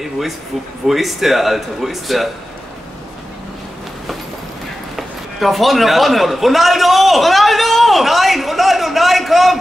Ey, wo ist, wo, wo ist der, Alter? Wo ist der? Da vorne, da Ja, vorne. da vorne. Ronaldo! Ronaldo! Nein, Ronaldo, nein, komm!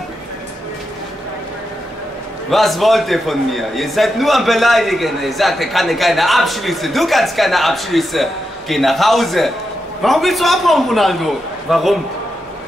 Was wollt ihr von mir? Ihr seid nur am Beleidigen. Ihr sagt, er kann keine Abschlüsse. Du kannst keine Abschlüsse. Geh nach Hause. Warum willst du abhauen, Ronaldo? Warum?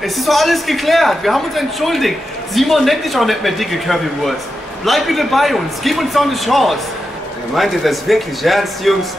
Es ist doch alles geklärt. Wir haben uns entschuldigt. Simon nennt dich auch nicht mehr dicke Currywurst. Bleib bitte bei uns. Gib uns doch eine Chance. Meint ihr das wirklich ernst, Jungs?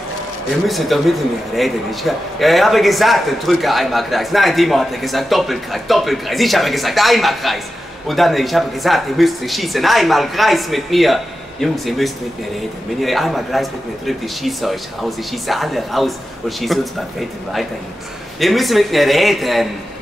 Ihr müsst doch mit mir reden. Ich, ich habe gesagt, drücke einmal Kreis. Nein, Timo hat gesagt Doppelkreis, Doppelkreis. Ich habe gesagt einmal Kreis. Und dann, ich habe gesagt, ihr müsst schießen einmal Kreis mit mir. Jungs, ihr müsst mit mir reden. Wenn ihr einmal Kreis mit mir drückt, ich schieße euch raus. Ich schieße alle raus und schieße uns beim Wetten weiter, Jungs. Ihr müsst mit mir reden.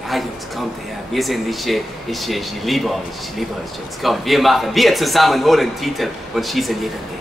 Ja, Jungs, kommt her. Wir sind, ich, ich, ich, liebe euch, ich liebe euch, Jungs. Komm, wir machen, wir zusammen holen Titel und schießen jeden Gegner.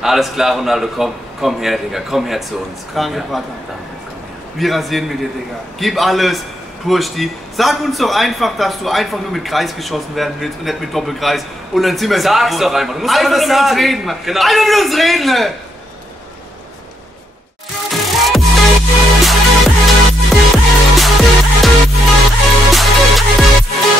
Alles klar, Ronaldo, komm, komm her, Digga, komm her zu uns. Komm Danke, her. Vater. Danke, komm her. Wir rasieren mit dir, Digga. Gib alles. Push die. Sag uns doch einfach, dass du einfach nur mit Kreis geschossen werden willst und nicht mit Doppelkreis. Und dann sind wir Sag's doch einfach. Du musst einfach mit uns reden, Mann. Genau. Einfach mit uns reden, ne?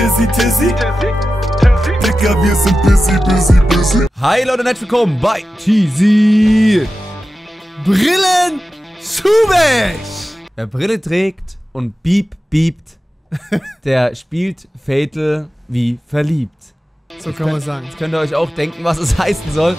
Tizzy, Tizzy, Tizzy. Dicker, wir sind busy, busy, busy. Hi Leute, herzlich willkommen bei Cheesy Brillen Schubesch. Wer Brille trägt und Beep beept, der spielt Fatal wie verliebt. So kann man sagen. Jetzt könnt ihr euch auch denken, was es heißen soll.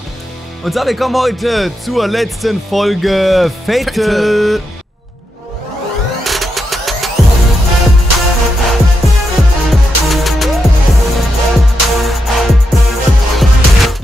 Und so, wir kommen heute zur letzten Folge Fatal.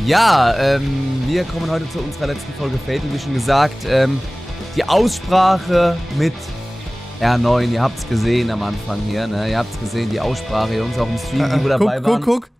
Ja, ähm, wir kommen heute zu unserer letzten Folge Fatal, wie schon gesagt. Ähm, die Aussprache mit R9, ihr habt's gesehen am Anfang hier, ne? Ihr habt's gesehen, die Aussprache, Jungs, auch im Stream, die wo dabei Äh, guck, waren. guck, guck.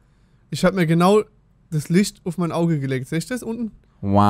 Ich habe mir genau das Licht auf mein Auge gelegt. Seht ihr das unten? Wow.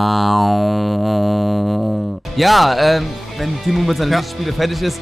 Ja, ähm, wenn Timo mit seinen Ja. Lichtspiele fertig ist.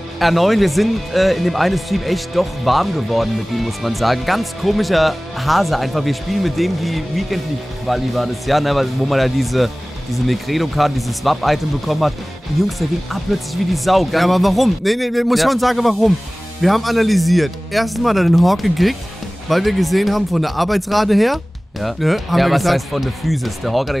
R9, wir sind äh, in dem einen Stream echt doch warm geworden mit ihm, muss man sagen. Ganz komischer Hase einfach. Wir spielen mit dem die Weekend League Quali war das ja, ne, wo man da diese, diese Negredo-Karte, dieses Swap-Item bekommen hat. Und Jungs, der ging ab plötzlich wie die Sau. Ganz, Ja, aber warum? Nee, nee, nee, muss Ja. schon sagen, warum. Wir haben analysiert. Erstens mal hat er den Hawk gekriegt, weil wir gesehen haben von der Arbeitsrate her. Ja. Ne, haben ja, wir was gesagt, heißt von der Physis? Der Hawk hat er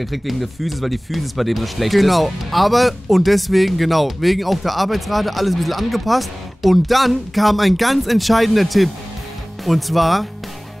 gekriegt wegen der Physis, weil die Physis bei dem so schlecht ist. Genau, aber und deswegen, genau, wegen auch der Arbeitsrate alles ein bisschen angepasst. Und dann kam ein ganz entscheidender Tipp. Und zwar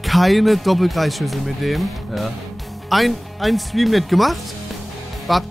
keine Doppelkreisschüssel mit dem. Ja. Ein, ein Streamnet gemacht, war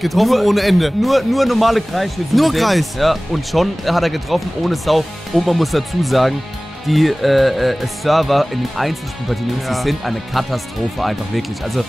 getroffen Nur- ohne Ende. Nur, nur normale Kreisschüsse. Nur mit dem- Kreis. Ja, und schon hat er getroffen, ohne Sau. Und man muss dazu sagen, die äh, äh, Server in den Einzelspielpartien, Jungs, Ja. die sind eine Katastrophe einfach wirklich. Also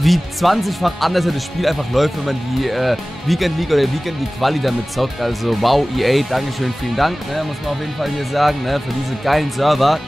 wie 20-fach anders das Spiel einfach läuft, wenn man die äh, Weekend League oder Weekend League Quali damit zockt. Also wow, EA, Dankeschön, vielen Dank, ne, muss man auf jeden Fall hier sagen, ne, für diese geilen Server.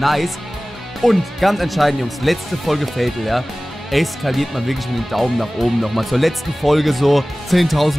Nice. Und ganz entscheidend, Jungs, letzte Folge Fatal, ja. Eskaliert man wirklich mit den Daumen nach oben nochmal. Zur letzten Folge so 10.000.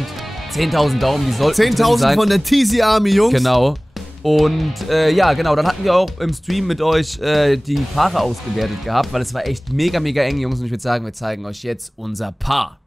10.000 Daumen, die sollten drin 10.000 sein. von der TC Army, Jungs. Genau. Und äh, ja, genau, dann hatten wir auch im Stream mit euch äh, die Paare ausgewertet gehabt, weil es war echt mega, mega eng, Jungs. Und ich würde sagen, wir zeigen euch jetzt unser Paar.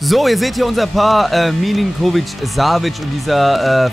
So, ihr seht hier unser Paar, äh, Milinkovic, Savic und dieser äh,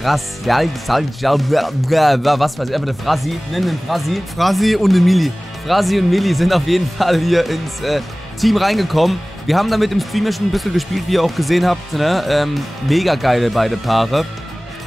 Fras... Ja, was weiß ich, einfach der Frasi, nennen den Frasi. Frasi und Emili. Frasi und Milli sind auf jeden Fall hier ins äh, Team reingekommen. Wir haben damit im Stream ja schon ein bisschen gespielt, wie ihr auch gesehen habt. Ne? Ähm, mega geile beide Paare.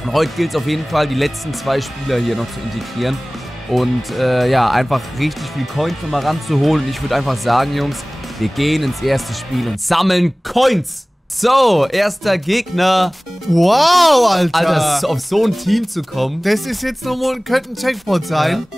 Und heute gilt es auf jeden Fall, die letzten zwei Spieler hier noch zu integrieren. Und äh, ja, einfach richtig viel Coins nochmal ranzuholen. Und ich würde einfach sagen, Jungs, wir gehen ins erste Spiel und sammeln Coins. So, erster Gegner. Wow, Alter. Alter, auf so ein Team zu kommen. das ist jetzt nochmal, könnte ein Checkpot sein.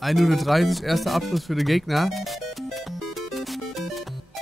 1 Minute 30, erster Abschluss für den Gegner.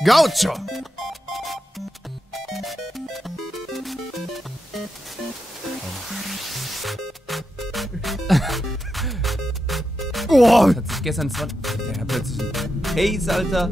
Gaucho. Oh, Hat sich gestern 20. Der hat plötzlich einen Pace, Alter.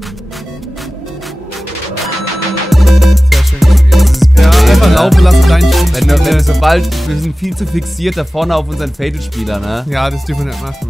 Ja, einfach laufen lassen, deinen Spiel. Wenn, wenn sobald, wir sind viel zu fixiert da vorne auf unseren Fatal-Spieler, ne? Ja, das dürfen wir nicht machen.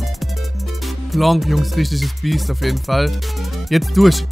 Long, Jungs, richtiges Biest auf jeden Fall. Jetzt durch.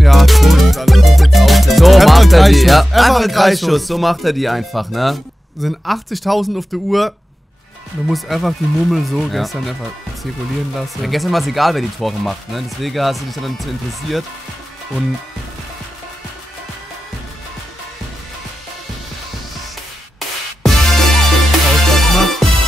Ja, so ist alles. Das ist jetzt auch. So Einfach macht er die, ja. Einfach Einfach ein Kreisschuss. So macht er die einfach, ne? sind 80.000 auf der Uhr. Du musst einfach die Mummel so Ja. gestern einfach zirkulieren lassen. Ja, gestern war es egal, wer die Tore macht, ne? Deswegen hast du dich dann zu interessiert. Und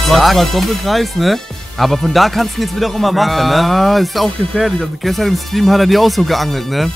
War zwar Doppelkreis, ne? aber von da kannst du ihn jetzt wiederum mal machen, ne? Ja, ist auch gefährlich. Also gestern im Stream hat er die auch so geangelt, ne?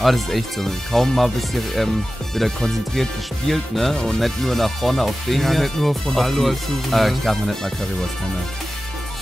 Aber das ist echt so. Kaum mal bist du ähm, wieder konzentriert gespielt, ne? Und nicht nur nach vorne auf den Ja, hier. nicht nur auf Ronaldo die- als Suchen. Ah, ne? ich darf mir nicht mal Currywurst nennen.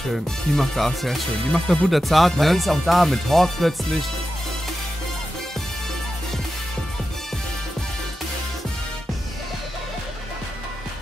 Schön. Die macht er auch sehr schön. Die macht er butterzart, Man ne? ist auch da mit Hawk plötzlich.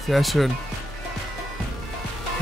Sehr schön.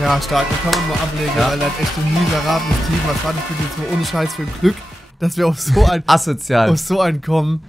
Ja, stark. Da kann man mal ablegen, Ja. weil er hat echt ein miserables Team. Was war das bitte jetzt mal ohne Scheiß für ein Glück, dass wir auf so ein, Asozial. auf so einen kommen.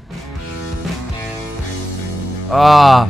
Ah.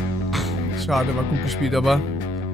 Schade, war gut gespielt, aber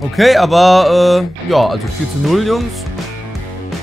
Okay, aber äh, ja, also 4 zu 0, Jungs.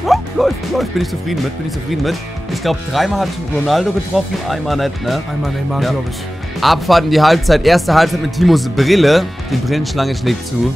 Ja, läuft, läuft. Bin ich zufrieden mit, bin ich zufrieden mit. Ich glaube, dreimal hat Ronaldo getroffen, einmal nicht, ne? einmal Neymar, Ja. glaube ich. Abfahrt in die Halbzeit. Erste Halbzeit mit Timos Brille. Die Brillenschlange schlägt zu.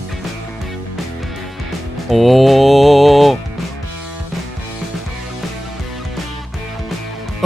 Oh.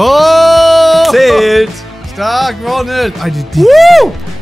Oh! Zählt. Stark, Ronald! Ah, die, die,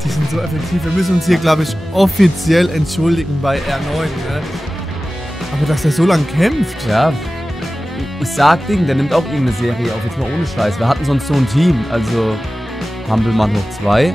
die sind so effektiv. Wir müssen uns hier, glaube ich, offiziell entschuldigen bei R9, ne? Aber dass er so lang kämpft. Ja. Ich sag Ding, der nimmt auch irgendeine Serie auf. Jetzt mal ohne Scheiß. Wir hatten sonst so ein Team. Also Hampelmann hoch 2.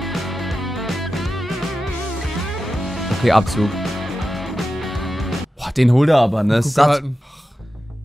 Okay, Abzug. Boah, den holt er aber, ne? Satt.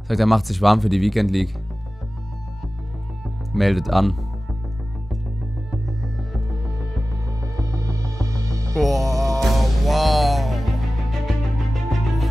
Sagt, er macht sich warm für die Weekend League. Meldet an. Boah, wow.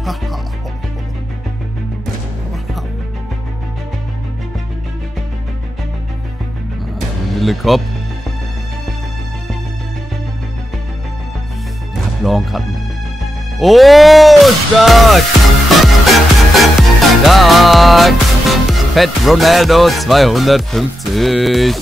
Lille Kopf. Ja, blauen Karten. Oh, stark! Stark! Fett Ronaldo 250. Wir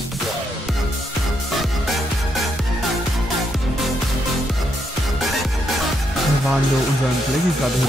waren da unseren Blackie gerade hin.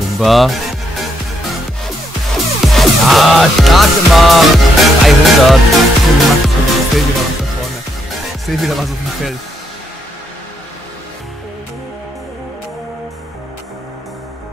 Pumba. Ah, stark gemacht. 300. Ich sehe wieder was da vorne. Ich sehe wieder was auf dem Feld.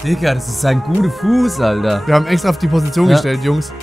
Digga, das ist ein guter Fuß, Alter. Wir haben extra auf die Position Ja. gestellt, Jungs.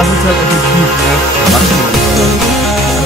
Asozial effektiv, ne?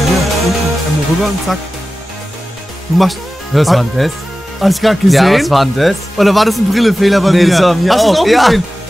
Hier, unten, rüber und zack. Du machst. Was Ah, war denn das? Hast du gerade Ja, gesehen? was war denn das? Oder war das ein Brillefehler bei Nee, mir? das war mir Hast du es auch. auch Ja.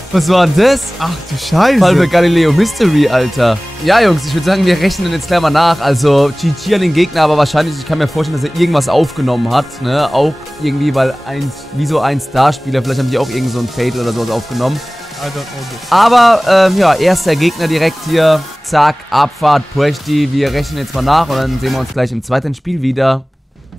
Was war denn das? Ach du Scheiße. Fall für Galileo Mystery, Alter. Ja, Jungs, ich würde sagen, wir rechnen jetzt gleich mal nach. Also, GG an den Gegner, aber wahrscheinlich, ich kann mir vorstellen, dass er irgendwas aufgenommen hat, ne? Auch irgendwie, weil ein, wie so ein Starspieler, vielleicht haben die auch irgend so ein Fatal oder sowas aufgenommen. I don't know. Aber, ähm, ja, erster Gegner direkt hier. Zack, Abfahrt, Puechti. Wir rechnen jetzt mal nach und dann sehen wir uns gleich im zweiten Spiel wieder.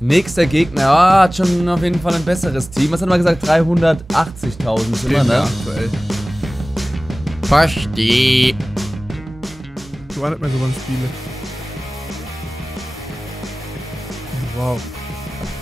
Nächster Gegner, ja, hat schon auf jeden Fall ein besseres Team. Was hat man gesagt? 380.000 sind wir, Ja, ne? aktuell. Puechti. Du war nicht mehr so beim Spiele. Wow.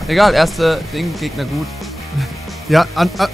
Egal, erste Ding, Gegner gut. Ja, an, an.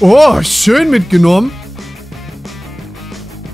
Oh, schön mitgenommen.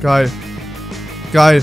Geil. Geil.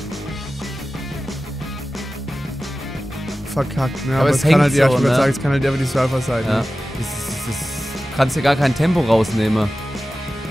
Verkackt, ne? Aber, es es kann hängt halt, ja, ich so, würde ne? sagen, es kann halt einfach die Surfer-Seite. Ja. Ja. Das, ist- das, du kannst ja gar kein Tempo rausnehmen.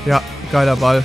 ja, geiler Ball.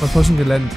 Was war schon gelernt?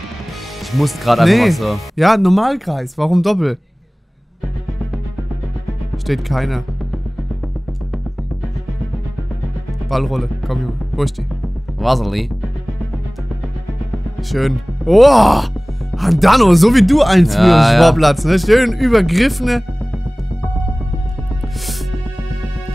Ich muss gerade einfach Nee. mal so. Ja, Normalkreis. Warum Doppel? Steht keiner. Ballrolle. Komm, Junge. Push die. Wasserli. Schön. Oh! Handano, so wie du eins Ja, ja. Sportplatz, ne? Schön übergriffene.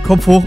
Kopf hoch.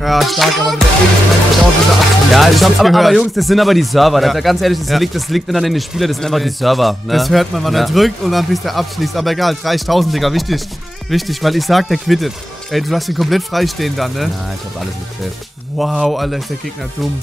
Ja, stark, aber mit der Ewigkeit gedauert, bis er abschließt. Ja, ich hab's aber, aber gehört. Jungs, das sind aber die Server. Ja. Das, ganz ehrlich, das, Ja. liegt, das liegt dann an den Spielern, das sind einfach die Server. Ne? Das hört man, wann Ja. er drückt und dann bis der abschließt. Aber egal, 30.000, Digga, wichtig. Wichtig, weil ich sag, der quittet. Ey, du hast ihn komplett freistehen dann, ne? Ja, ich hab alles mitgekriegt. Wow, Alter, ist der Gegner dumm.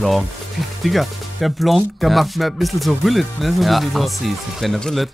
Long. Digga, der Blanc, der Ja. macht mir ein bisschen so Rüllet, ne? So Ja, so. Assis, die kleine Rüllet.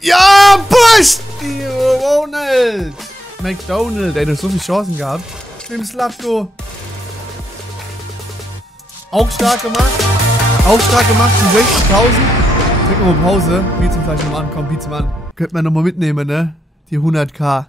Ja, push! Ronald! McDonald, ey, du hast so viele Chancen gehabt. Dem Slatko. Auch stark gemacht. Auch stark gemacht, die 60.000. Drück mal Pause. Ihm vielleicht nochmal an, komm, biet's ihm an. Könnte man nochmal mitnehmen, ne? Die 100k.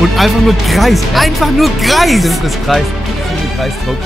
Und einfach nur Kreis. Einfach nur Kreis. Simples Kreis. Simples Kreisdruck.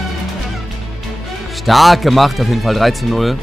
Stark gemacht, auf jeden Fall 3 zu 0.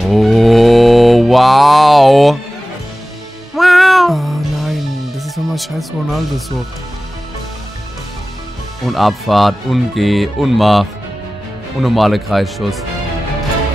Oh, wow. Oh nein, das ist doch mal scheiß Ronaldo so. Und Abfahrt, und Geh, und Mach. Und normale Kreisschuss.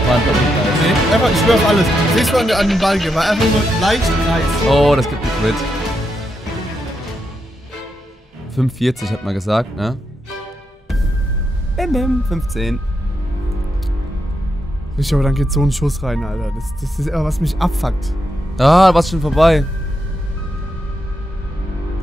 War ein Doppelkreis. Nee, einfach, ich schwör auf alles. Siehst du an, an den Ball gehen, war einfach nur leicht Kreis. Oh, das gibt einen Crit. 45 hat man gesagt, ne? Bim, bim, 15. Ich aber dann geht so ein Schuss rein, Alter. Das, das ist aber was mich abfuckt. Ah, was schon vorbei.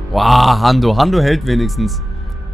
Wow, Hando. Hando hält wenigstens.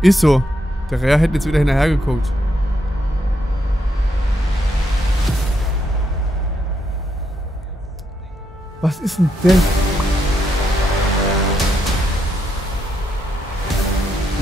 Ist so. Der Rea hätte jetzt wieder hinterher geguckt. Was ist denn der?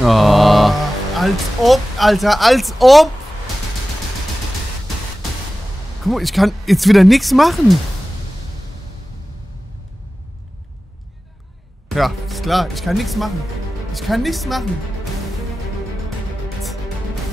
Oh. Als ob, Alter, als ob! Guck mal, ich kann jetzt wieder nichts machen. Ja, ist klar, ich kann nichts machen. Ich kann nichts machen.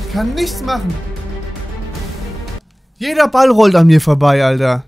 Ich kann nichts machen. Jeder Ball rollt an mir vorbei, Alter.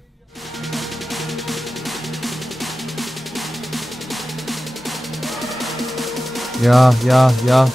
Ja, ja, ja.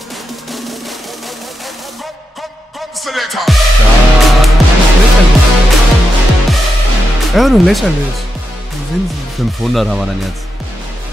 Ja, nur lächerlich. Wo sind sie? 500 haben wir dann jetzt.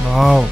Wow.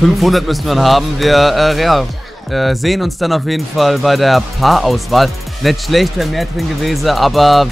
500 müssen wir haben. Wir äh, ja, äh, sehen uns dann auf jeden Fall bei der Paarauswahl. Nicht schlecht, wäre mehr drin gewesen, aber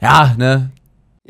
ja, ne?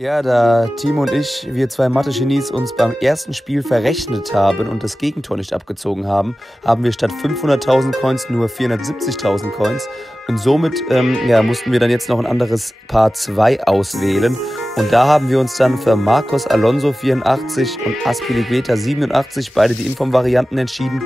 Ja, da Timo und ich, wir zwei Mathe-Genies, uns beim ersten Spiel verrechnet haben und das Gegentor nicht abgezogen haben, haben wir statt 500.000 Coins nur 470.000 Coins. Und somit ähm, ja, mussten wir dann jetzt noch ein anderes Paar 2 auswählen. Und da haben wir uns dann für Marcos Alonso 84 und Aspilicueta 87, beide die Inform-Varianten entschieden.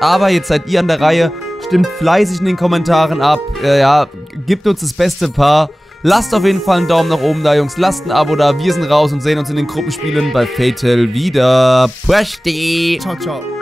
Aber jetzt seid ihr an der Reihe. Stimmt fleißig in den Kommentaren ab. Äh, ja, gibt uns das beste Paar. Lasst auf jeden Fall einen Daumen nach oben da, Jungs. Lasst ein Abo da. Wir sind raus und sehen uns in den Gruppenspielen bei Fatal wieder. Pushti! Ciao, ciao.